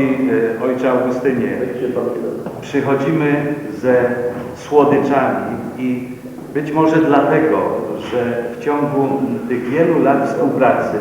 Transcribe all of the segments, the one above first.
Drogi y, Ojcze Augustynie, przychodzimy ze słodyczami i być może dlatego, że w ciągu tych wielu lat współpracy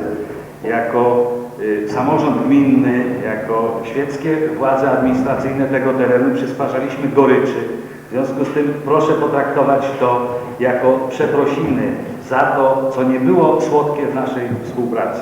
jako y, samorząd gminny, jako świeckie władze administracyjne tego terenu przysparzaliśmy goryczy. W związku z tym proszę potraktować to jako przeprosiny za to, co nie było słodkie w naszej współpracy.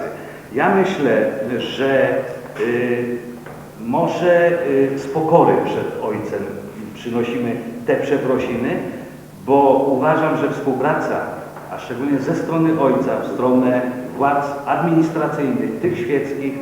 Ja myślę, że y, może y, z pokory przed Ojcem przynosimy te przeprosiny, bo uważam, że współpraca, a szczególnie ze strony Ojca w stronę władz administracyjnych, tych świeckich,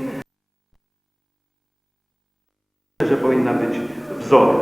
że powinna być wzorem.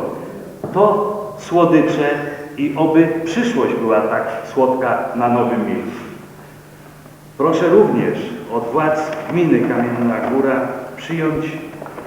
To słodycze i oby przyszłość była tak słodka na nowym miejscu. Proszę również od władz gminy Kamienna Góra przyjąć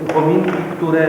upominki, które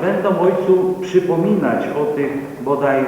będą Ojcu przypominać o tych bodaj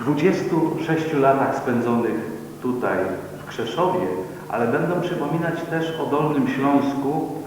26 latach spędzonych tutaj w Krzeszowie, ale będą przypominać też o Dolnym Śląsku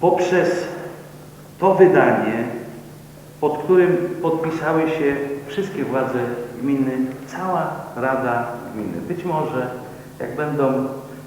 poprzez to wydanie, pod którym podpisały się wszystkie władze gminy, cała Rada Gminy. Być może, jak będą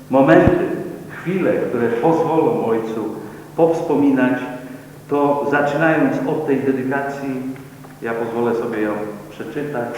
momenty, chwile, które pozwolą Ojcu powspominać, to zaczynając od tej dedykacji, ja pozwolę sobie ją przeczytać.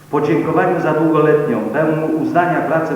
W podziękowaniu za długoletnią, pełną uznania pracę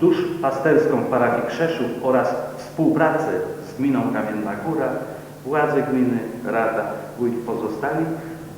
duszpasterską w parafii Krzeszów oraz współpracę z gminą Kamienna Góra, władze gminy, rada, wójt pozostali,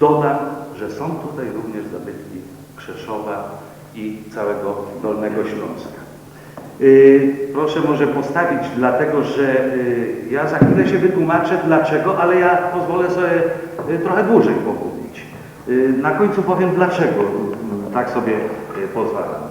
dodam, że są tutaj również zabytki Krzeszowa i całego Dolnego Śląska. Yy, proszę może postawić, dlatego że yy, ja za chwilę się wytłumaczę dlaczego, ale ja pozwolę sobie yy, trochę dłużej pomówić. Na końcu powiem dlaczego yy, tak sobie pozwalam.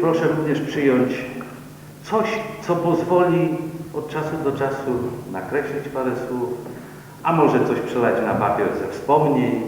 Proszę również przyjąć coś, co pozwoli od czasu do czasu nakreślić parę słów, a może coś przelać na papier ze wspomnień,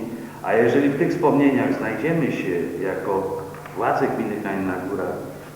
a jeżeli w tych wspomnieniach znajdziemy się jako władze gminy Kamienna Góra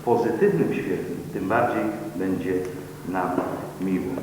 pozytywnym świetle, tym bardziej będzie nam miło.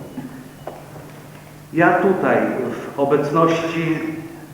Ja tutaj w obecności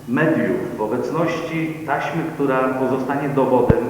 mediów, w obecności taśmy, która pozostanie dowodem,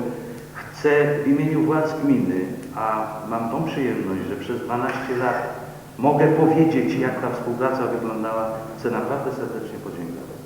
chcę w imieniu władz gminy, a mam tą przyjemność, że przez 12 lat mogę powiedzieć, jak ta współpraca wyglądała, chcę naprawdę serdecznie podziękować.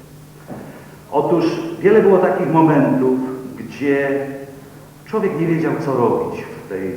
Otóż wiele było takich momentów, gdzie człowiek nie wiedział, co robić tej y,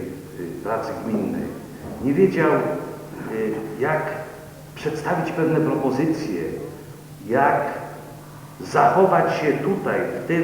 pracy gminnej. Nie wiedział, y, jak przedstawić pewne propozycje, jak zachować się tutaj, w tym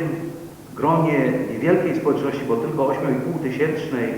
gronie niewielkiej społeczności, bo tylko 8,5 tysięcznej,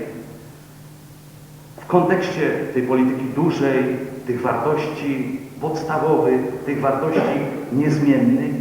w kontekście tej polityki dużej, tych wartości podstawowych, tych wartości niezmiennych.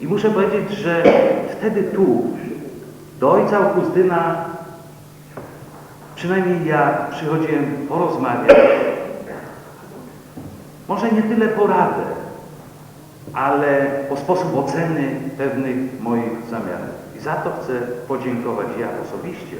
I muszę powiedzieć, że wtedy tu, do ojca Augustyna, przynajmniej ja przychodziłem porozmawiać, może nie tyle poradę, ale o sposób oceny pewnych moich zamiarów. I za to chcę podziękować ja osobiście,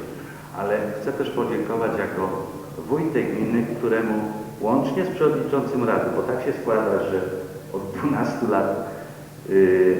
ale chcę też podziękować jako wójt tej gminy, któremu łącznie z przewodniczącym Rady, bo tak się składa, że od 12 lat yy,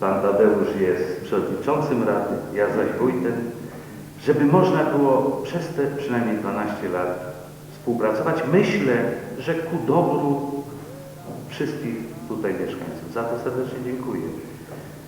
pan Tadeusz jest przewodniczącym Rady, ja zaś wójtem, żeby można było przez te przynajmniej 12 lat współpracować. Myślę, że ku dobru wszystkich tutaj mieszkańców. Za to serdecznie dziękuję.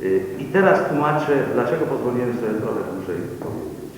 Yy, I teraz tłumaczę, dlaczego pozwoliłem sobie trochę dłużej powiedzieć.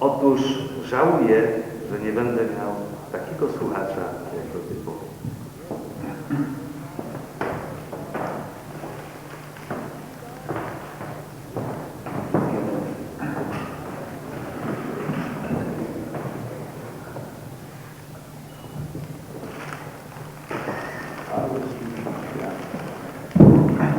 Otóż żałuję, że nie będę miał takiego słuchacza jak do tej pory.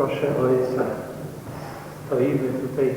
Proszę Ojca, stoimy tutaj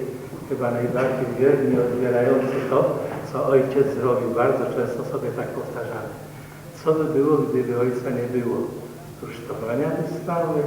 chyba najbardziej wierni odbierający to, co Ojciec zrobił. Bardzo często sobie tak powtarzamy. Co by było, gdyby Ojca nie było? Rusztowania by stały,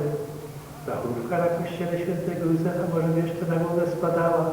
zachówka na kościele świętego Józefa może by jeszcze na głowę spadała.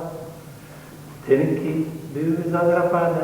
tynki były zadrapane,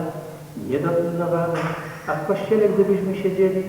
niedopilnowane, a w kościele gdybyśmy siedzieli,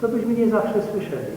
to byśmy nie zawsze słyszeli,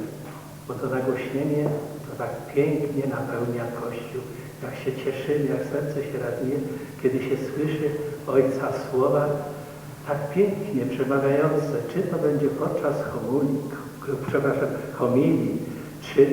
bo to nagłośnienie to tak pięknie napełnia Kościół, jak się cieszymy, jak serce się raduje, kiedy się słyszy Ojca słowa tak pięknie przemawiające, czy to będzie podczas homilii, przepraszam, homilii, czy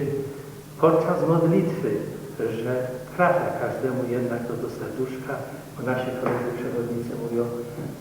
podczas modlitwy, że trafia każdemu jednak to do serduszka, bo nasi koledzy przewodnicy mówią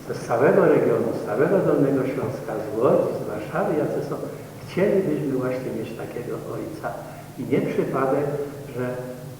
ze całego regionu, z całego Dolnego Śląska, z Łodzi, z Warszawy, jacy są, chcielibyśmy właśnie mieć takiego ojca. I nie przypadek, że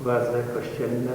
władze kościelne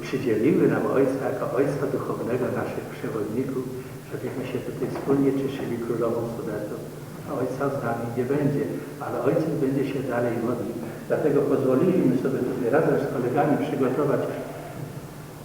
przydzieliły nam ojca jako ojca duchownego naszych przewodników, żebyśmy się tutaj wspólnie cieszyli królową studentów. A ojca z nami nie będzie, ale ojciec będzie się dalej modlił. Dlatego pozwoliliśmy sobie tutaj razem z kolegami przygotować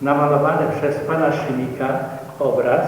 namalowany przez pana Szymika obraz,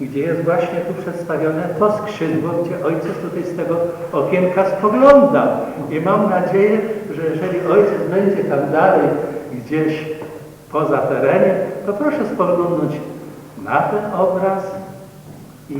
gdzie jest właśnie tu przedstawione to skrzydło, gdzie ojciec tutaj z tego okienka spoglądał. I mam nadzieję, że jeżeli ojciec będzie tam dalej gdzieś poza terenem, to proszę spoglądnąć na ten obraz i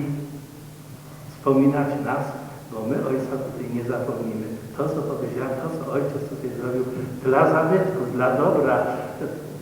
wspominać nas, bo my Ojca tutaj nie zapomnimy. To, co powiedziałem, to, co Ojciec tutaj zrobił dla zabytku, dla dobra,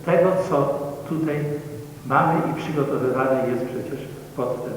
tego, co tutaj mamy i przygotowywane jest przecież pod tym.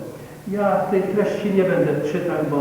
Ja tej treści nie będę czytał, bo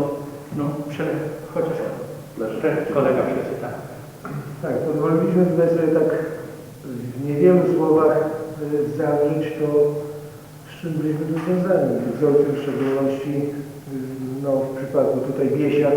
no, prze, chociaż kolega przeczyta. Tak, pozwoliliśmy sobie tak w niewielu słowach y, zawrzeć to, z czym byliśmy tu związani. Z ojcem w szczególności, y, no w przypadku tutaj Biesiad,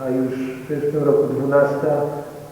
a już w tym roku dwunasta,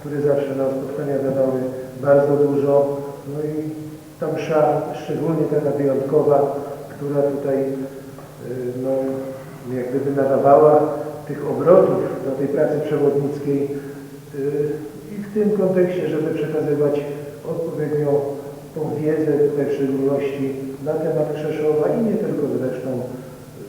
które zawsze nam spotkania dawały bardzo dużo. No i ta msza, szczególnie taka wyjątkowa, która tutaj y, no, jak gdyby nadawała tych obrotów do tej pracy przewodnickiej y, i w tym kontekście, żeby przekazywać odpowiednio tą wiedzę tutaj w szczególności na temat Krzeszowa i nie tylko zresztą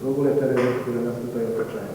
w ogóle terenów, które nas tutaj otaczają.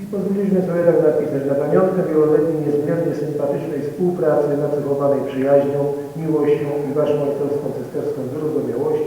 I pozwoliliśmy sobie tak napisać, na pamiątkę wieloletniej niezmiernie sympatycznej współpracy nacechowanej przyjaźnią, miłością i Waszą ojcowską cysterską wyrozumiałością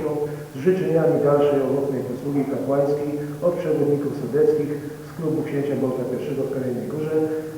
z życzeniami dalszej owocnej posługi kapłańskiej od przewodników sudeckich z klubu księcia Bolka I w Kamiennej Górze,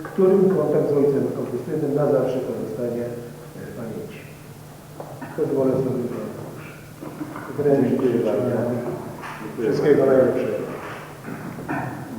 którym kontakt z ojcem Augustynem na zawsze pozostanie w pamięci. Pozwolę sobie to wręczyć życzeniami. Wszystkiego najlepszego.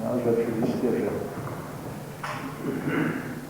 No rzeczywiście, że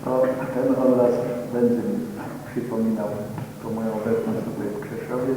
to ten obraz będzie mi przypominał tą moją obecność tutaj w Krzeszowie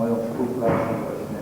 moją współpracę właśnie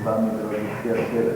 z Wami, drodzy przyjaciele.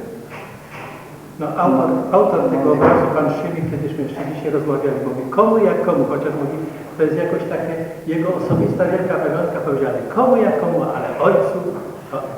No, autor, autor tego obrazu, pan kiedyśmy jeszcze dzisiaj rozmawiali, mówi komu jak komu, chociaż mówi, to jest jakoś takie jego osobista wielka pamiątka powiedziane, komu jak komu, ale ojcu,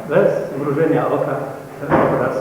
bez mrużenia oka ten obraz.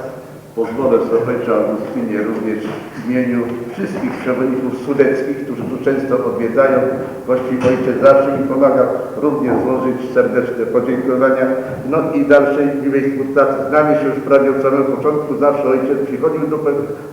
Pozwolę sobie, Ojcze Augustynie, również w imieniu wszystkich przewodników sudeckich, którzy tu często odwiedzają. Właściwie Ojciec zawsze mi pomaga również złożyć serdeczne podziękowania. No i dalszej miłej współpracy. Znamy się już prawie od samego początku. Zawsze Ojciec przychodził do,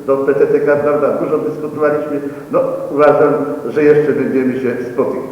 do PTTK, prawda? Dużo dyskutowaliśmy. No uważam, że jeszcze będziemy się spotykać.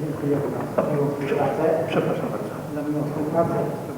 Dziękuję za miłą współpracę. Przepraszam bardzo. Za miłą współpracę.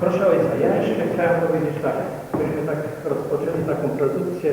Proszę ojca, ja jeszcze chciałem powiedzieć tak, myśmy tak rozpoczęli taką produkcję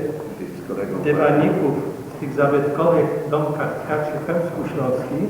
Z dywaników w tych zabytkowych domkach tkaczy w Chełmsku Śląskim.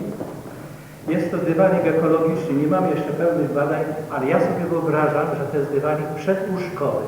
Jest to dywanik ekologiczny, nie mam jeszcze pełnych badań, ale ja sobie wyobrażam, że to jest dywanik przedłóżkowy,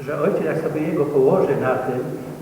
że ojciec jak sobie jego położy na tym,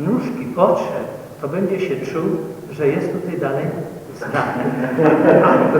nóżki potrze, to będzie się czuł, że jest tutaj dalej z.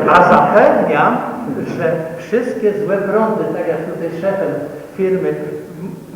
A, zapewniam, że wszystkie złe prądy, tak jak tutaj szefem firmy,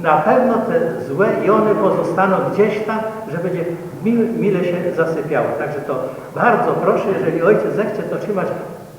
na pewno te złe i one pozostaną gdzieś tam, że będzie mile, mile się zasypiało. Także to bardzo proszę, jeżeli ojciec zechce to trzymać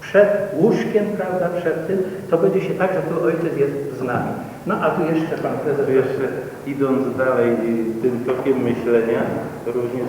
przed łóżkiem, prawda, przed tym, to będzie się tak, że tu ojciec jest z nami. No a tu jeszcze pan prezes. To jeszcze idąc dalej tym tokiem myślenia, również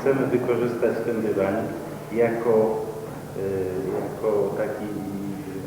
chcemy wykorzystać ten dywanik jako, y, jako taki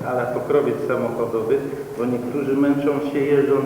ala pokrowiec samochodowy, bo niektórzy męczą się jeżdżąc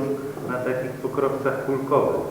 na takich pokrowcach kulkowych.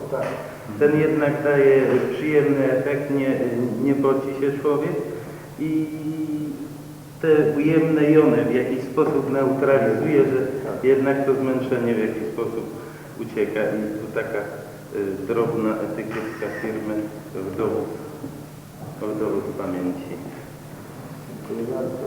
ten jednak daje przyjemny efekt, nie, nie poci się człowiek i te ujemne jony w jakiś sposób neutralizuje, że jednak to zmęczenie w jakiś sposób ucieka i tu taka y, drobna etykietka firmy w dowód, w dowód pamięci. Dziękuję bardzo.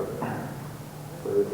To jest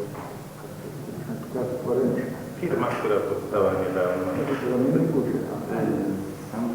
ręczne. Firma, która powstała niedawno.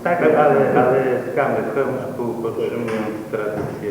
Tak, ale, ale tkamy chełmszku, podtrzymując tradycję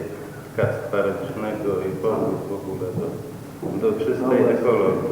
tkactwa ręcznego i powrót w ogóle do, do czystej ekologii.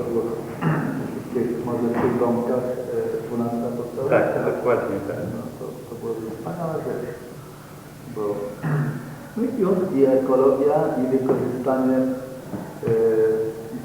Może domkach e, 12 powstała? Tak, dokładnie tak. No, to, to była wspaniała rzecz, bo No i ekologia, i wykorzystanie e,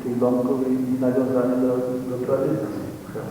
tych domków i, i nawiązanie do, do tradycji.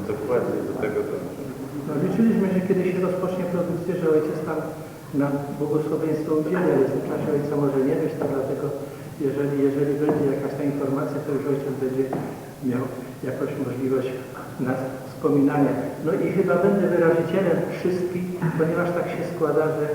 Dokładnie do tego dąży. No, liczyliśmy, że kiedyś się rozpocznie produkcja, że ojciec tam na błogosławieństwo udzieli, ale w czasie ojca może nie być, to dlatego jeżeli, jeżeli będzie jakaś ta informacja, to już ojciec będzie miał jakąś możliwość na wspominania. No i chyba będę wyrazicielem wszystkich, ponieważ tak się składa, że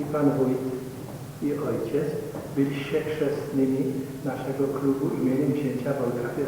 i pan wójt, i ojciec byliście chrzestnymi naszego klubu imieniem księcia Wolka I,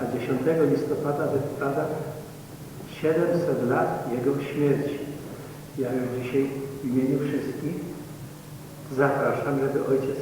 a 10 listopada wypada 700 lat Jego śmierci. Ja już dzisiaj w imieniu wszystkich zapraszam, żeby ojciec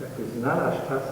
jakby znalazł czas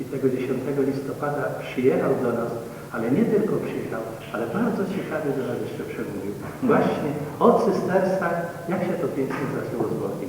i tego 10 listopada przyjechał do nas, ale nie tylko przyjechał, ale bardzo ciekawie do nas jeszcze przemówił. Właśnie o cystersach, jak się to pięknie zaczęło z Bokiem.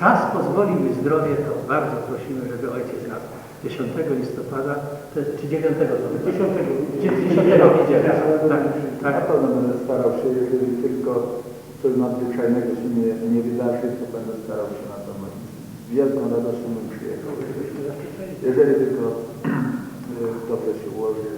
Czas pozwolił i zdrowie, to bardzo prosimy, żeby ojciec nas 10 listopada, to- czy 9 to będzie? 10, 10 niedzielę. Tak, tak. Na pewno będę starał się, jeżeli tylko coś nadzwyczajnego się nie, nie wydarzy, to będę starał się na to z wielką radością przyjechał. Jeżeli tylko y, dobrze się ułoży,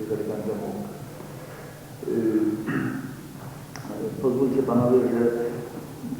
jeżeli będę mógł. Y, Pozwólcie panowie, że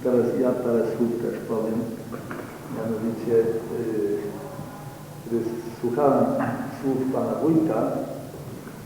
teraz ja parę słów też powiem. Mianowicie, y, gdy słuchałem słów pana wójta,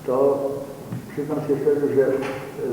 to przyznam się szczerze, że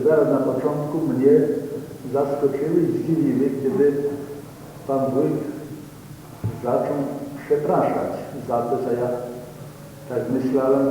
zaraz na początku mnie zaskoczyły i zdziwiły, kiedy pan wójt zaczął przepraszać za to, że ja tak myślałem,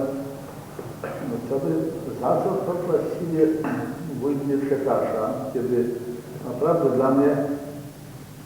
no co by, za co to właściwie wójt mnie przeprasza, kiedy naprawdę dla mnie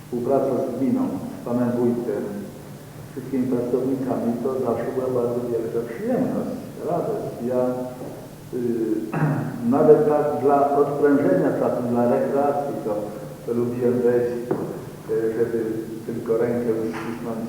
współpraca z gminą, z panem wójtem, wszystkimi pracownikami, to zawsze była bardzo wielka przyjemność, radość. Ja y, nawet tak dla odprężenia czasu, dla rekreacji, to, to lubiłem wejść, y, żeby tylko rękę uścisnąć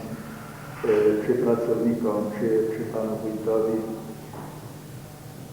y, czy pracownikom, czy, czy panu wójtowi.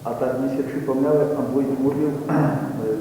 A tak mi się przypomniało, jak pan wójt mówił, y,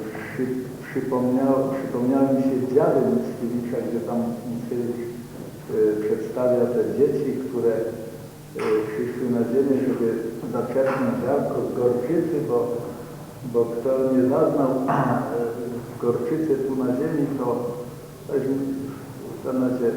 przy, przypomniał, przypomniały mi się dziady Mickiewicza, gdzie tam Mickiewicz y, przedstawia te dzieci, które y, przyszły na ziemię, żeby zaczerpnąć ziarnko z gorczycy, bo, bo kto nie zaznał y, gorczycy tu na ziemi, to w razie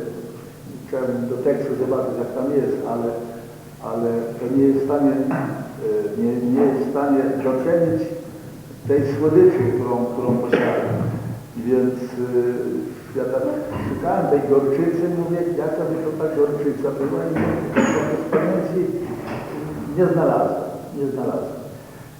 chciałem do tekstu zobaczyć, jak tam jest, ale, ale to nie jest w stanie, nie, nie jest w stanie docenić tej słodyczy, którą, którą posiada. Więc y, ja tak szukałem tej gorczycy, mówię, jaka by to ta gorczyca była i z pamięci nie znalazłem, nie znalazłem.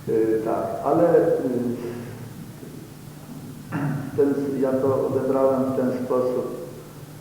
Y, tak, ale y, ten, ja to odebrałem w ten sposób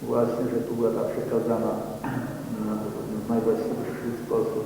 właśnie, że tu była ta przekazana w najwłaściwszy sposób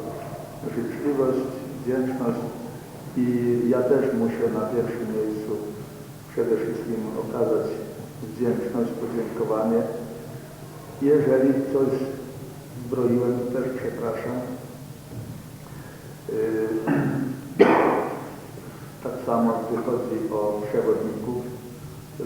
życzliwość, wdzięczność i ja też muszę na pierwszym miejscu przede wszystkim okazać wdzięczność, podziękowanie. Jeżeli coś zbroiłem, to też przepraszam. Yy, Tak samo gdy chodzi o przewodników yy,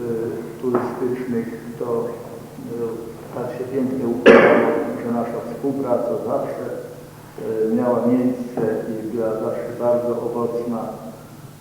turystycznych, to yy, tak się pięknie układało, że nasza współpraca zawsze miała miejsce i była zawsze bardzo owocna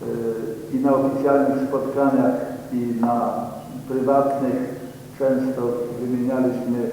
yy, i na oficjalnych spotkaniach i na prywatnych często wymienialiśmy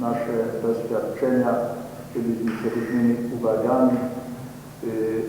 nasze doświadczenia, byliśmy się różnymi uwagami. Yy,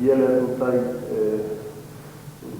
Wiele tutaj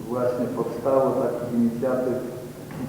właśnie powstało takich inicjatyw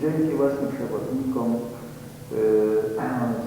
dzięki właśnie przewodnikom,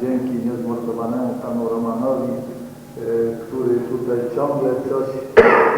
dzięki niezmordowanemu panu Romanowi, który tutaj ciągle coś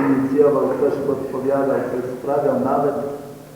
inicjował, coś podpowiadał, coś sprawiał, nawet,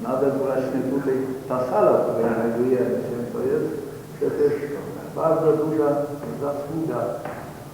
nawet właśnie tutaj ta sala, w której znajdujemy się, to jest przecież bardzo duża zasługa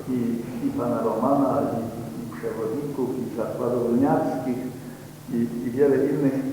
i, i pana Romana, i, i przewodników, i zakładów lniarskich, i, i wiele innych.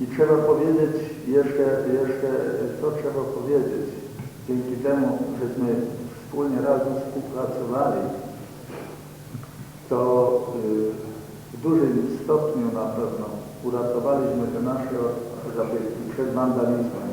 I trzeba powiedzieć jeszcze, jeszcze, co trzeba powiedzieć. Dzięki temu, żeśmy wspólnie razem współpracowali, to y, w dużym stopniu na pewno uratowaliśmy te nasze zabytki przed wandalizmem.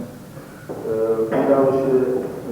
E, Udało się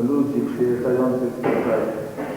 ludzi przyjeżdżających tutaj,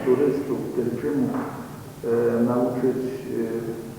turystów, pielgrzymów, e, nauczyć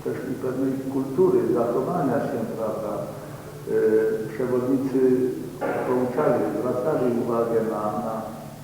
też i pewnej kultury, zachowania się, prawda. Przewodnicy pouczali, zwracali uwagę na, na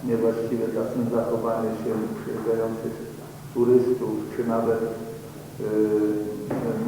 niewłaściwe czasem zachowanie się przyjeżdżających turystów, czy nawet e,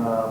na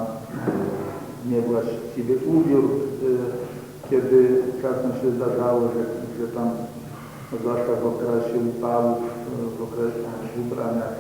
niewłaściwy ubiór, e, kiedy czasem się zdarzało, że, że tam, zwłaszcza w okresie upałów, e, w okresie ubraniach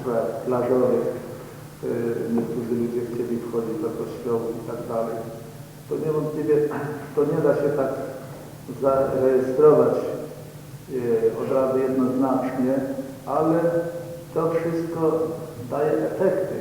spraw plażowych, e, niektórzy ludzie chcieli wchodzić do kościołów i tak dalej. To niewątpliwie to nie da się tak zarejestrować e, od razu jednoznacznie, ale to wszystko daje efekty.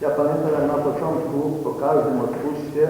Ja pamiętam jak na początku, po każdym odpuście,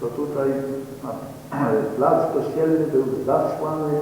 to tutaj plac kościelny był zasłany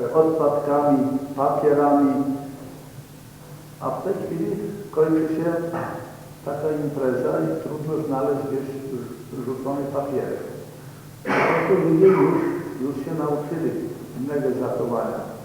e, odpadkami, papierami, a w tej chwili kończy się taka impreza i trudno znaleźć gdzieś rzucony papierek. To ludzie już, już się nauczyli innego zachowania.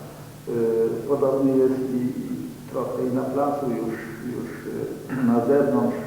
Yy, Podobnie jest i, i trochę i na placu już, już yy, na zewnątrz,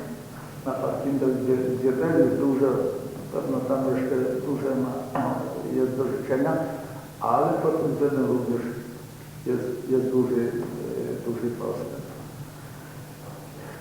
na parkingach, gdzie, gdzie też jest dużo, pewno tam jeszcze duże ma, jest do życzenia, ale pod tym względem również jest, jest duży, yy, duży postęp.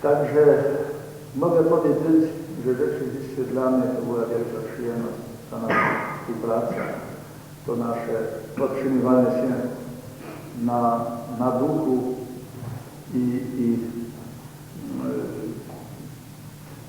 Także mogę powiedzieć, że rzeczywiście dla mnie to była wielka przyjemność ta nasza współpraca, to nasze podtrzymywanie się na, na duchu i, i yy,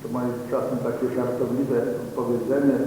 to moje czasem takie żartobliwe powiedzenie,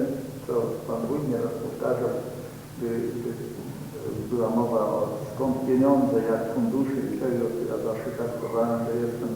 co Pan Wójt nieraz gdy, gdy była mowa o skąd pieniądze, jak fundusze i czego, ja zawsze żartowałem, że jestem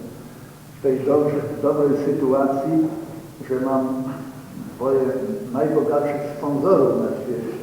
w tej dobrze, dobrej sytuacji, że mam dwoje najbogatszych sponsorów na świecie.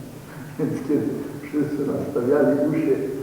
Więc kiedy wszyscy nastawiali uszy,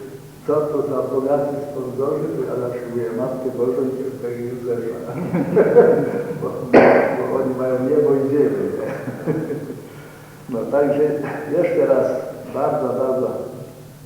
co to za bogaci sponsorzy, to ja zawsze mówię Matkę Bożą i Świętego Józefa. bo, bo oni mają niebo i ziemię. No także jeszcze raz bardzo, bardzo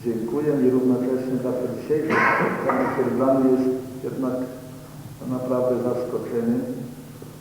dziękuję i równocześnie za to dzisiejsze spotkanie, które dla mnie jest jednak naprawdę zaskoczenie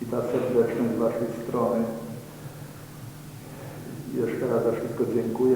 i ta serdeczność z Waszej strony. Jeszcze raz za wszystko dziękuję.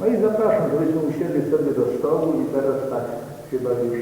No i zapraszam, żebyśmy usiedli sobie do stołu i teraz tak chyba już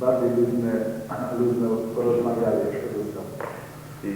bardziej luźne, luźne porozmawiali jeszcze ze. I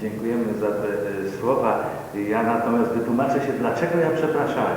Dziękujemy za te e, słowa. Ja natomiast wytłumaczę się, dlaczego ja przepraszałem.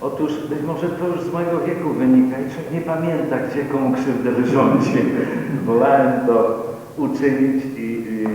Otóż być może to już z mojego wieku wynika i człowiek nie pamięta, gdzie komu krzywdę wyrządzi. Wolałem to uczynić i, i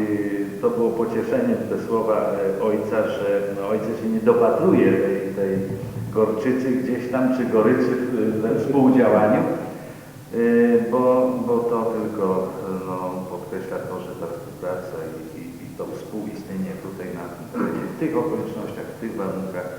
to było pocieszeniem te słowa e, ojca, że no, ojciec się nie dopatruje tej, tej gorczycy gdzieś tam, czy goryczy we współdziałaniu. Yy, bo, bo to tylko no, podkreśla to, że ta współpraca i, i, i to współistnienie tutaj na w tych okolicznościach, w tych warunkach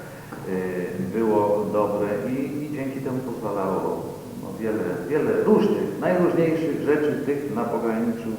yy, było dobre i, i dzięki temu pozwalało no, wiele, wiele różnych, najróżniejszych rzeczy, tych na pograniczu,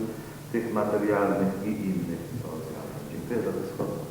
tych materialnych i innych. Dziękuję za słowa.